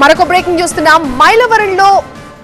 మరొక బ్రేకింగ్ చూస్తున్నాం మైలవరంలో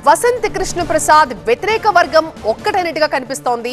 వసంత కృష్ణ ప్రసాద్ వ్యతిరేక వర్గం ఒక్కటైనట్టుగా కనిపిస్తోంది.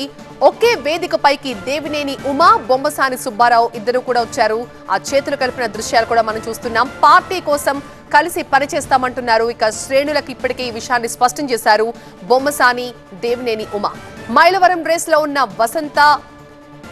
ఒకే వేదికపైకి దేవినేని ఉమా బొమ్మసాని సుబ్బారావు ఇద్దరు కూడా వచ్చారు. ఆ చేతులు కలిపిన దృశ్యాలు కూడా మనం చూస్తున్నాం. పార్టీ కోసం కలిసి పనిచేస్తామంటున్నారు. ఇక శ్రేణులకు ఇప్పటికే ఈ విషయాన్ని స్పష్టం చేశారు బొమ్మసాని దేవినేని ఉమా. మైలవరం రేస్లో ఉన్న వసంత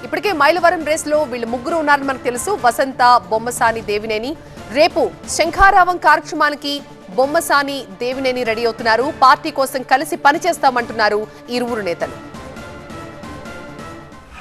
ఇప్పటికే మైలవరం రేస్లో వీళ్ళు ముగ్గురు ఉన్నారని మనకు తెలుసు. వసంత బొమ్మసాని దేవినేని. రేపు శంఖారావం కార్యక్రమానికి బొమ్మసాని దేవినేని రెడీ అవుతున్నారు. పార్టీ కోసం కలిసి పనిచేస్తామంటున్నారు ఇరువురు నేతలు.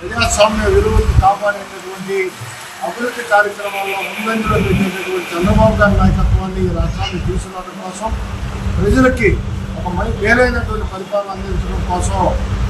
ప్రజాస్వామ్య విలువలు కాపాడేటటువంటి అభివృద్ధి కార్యక్రమాల్లో ముందంజలో పెట్టేటటువంటి చంద్రబాబు గారి నాయకత్వాన్ని ఈ రాష్ట్రాన్ని తీసుకురావడం కోసం ప్రజలకి ఒక మై- మేలైనటువంటి పరిపాలన అందించడం కోసం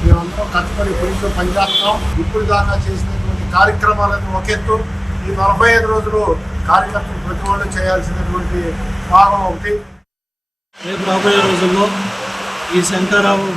మేమందరం కష్టపడి ఇప్పటితో పనిచేస్తాం ఇప్పుడు దాకా చేసినటువంటి కార్యక్రమాలను ఒక ఎత్తు ఈ నలభై ఐదు రోజులు కార్యకర్తలు ప్రతి వాళ్ళు చేయాల్సినటువంటి భాగం ఒకటి. రేపు రాబోయే రోజుల్లో ఈ శంకరరావు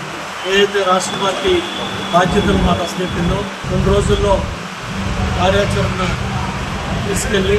ఏదైతే రాష్ట్ర పార్టీ బాధ్యతలు మాకు అసలెప్పిందో రెండు రోజుల్లో కార్యాచరణ తీసుకెళ్ళి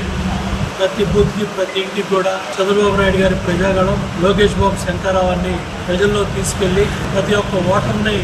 ప్రతి బూత్కి ప్రతి ఇంటికి కూడా చంద్రబాబు నాయుడు గారి ప్రజాగణం లోకేష్ బాబు శంకరరావాన్ని ప్రజల్లో తీసుకెళ్ళి ప్రతి ఒక్క ఓటర్ని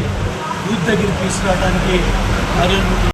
యూత్ దగ్గరికి తీసుకురావడానికి కార్యం